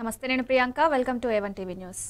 నమస్తే నేను Priyanka. Welcome to A one TV news.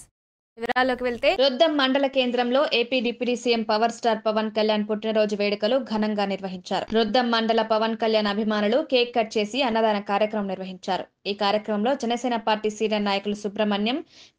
వివరాల్లోకి వెళ్తే రొద్దం మండల కేంద్రంలో AP deputy CM power star Pawan Kalyan పుట్టినరోజు వేడుకలు ఘనంగా నిర్వహించారు. రొద్దం మండల పవన్ కళ్యాణ్ అభిమానులు కేక్ కట్ చేసి అన్నదాన కార్యక్రమం నిర్వహించారు. ఈ కార్యక్రమంలో జనసేన పార్టీ సీనియర్ నాయకులు సుబ్రహ్మణ్యం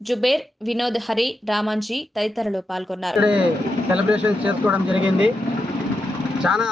జుబేర్ వినోద్ హరి రామాంజీ తదితరులు పాల్గొన్నారు. ఇక్కడే సెలబ్రేషన్స్ చేసుకోవడం జరిగింది. చాలా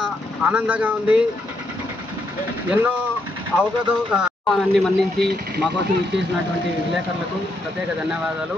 ఆనందంగా ఉంది. ఎన్నో అవగత ఆహ్వానాన్ని మన్నించి మా కోసం ఇచ్చేసినటువంటి విలేకరులకు ప్రత్యేక ధన్యవాదాలు.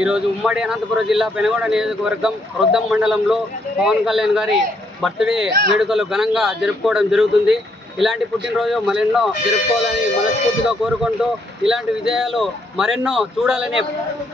ఈరోజు ఉమ్మడి అనంతపురం జిల్లా పెనుగొండ నియోజకవర్గం రొద్దం మండలంలో పవన్ కళ్యాణ్ గారి బర్త్డే వేడుకలు ఘనంగా జరుపుకోవడం జరుగుతుంది. ఇలాంటి పుట్టినరోజు మరెన్నో జరుపుకోవాలని మనస్ఫూర్తిగా కోరుకుంటూ ఇలాంటి విజయాలు మరెన్నో చూడాలని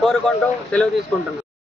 కోరుకుంటూ సెలవు తీసుకుంటున్నాను